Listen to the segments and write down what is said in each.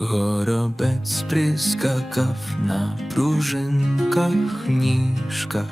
горобець прискакав на пружинках ніжках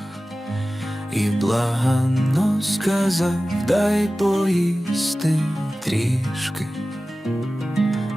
і благано сказав, дай поїсти трішки.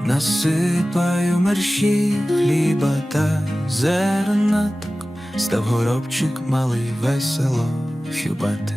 Насипаю мерщі хліба та зернаток, став горобчик малий весело хюбати.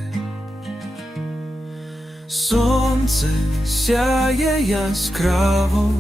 Сонце сяє яскраво,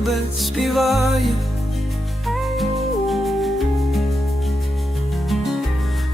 горобець співає.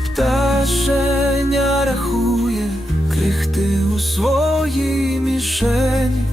Пташеня рахує крихти у своїй мішені.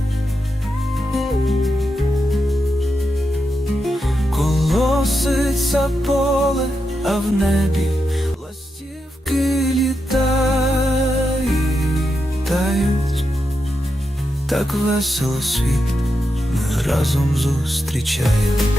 Колоситься поле, а в небі ластівки літають, так весело світ разом зустрічаємо.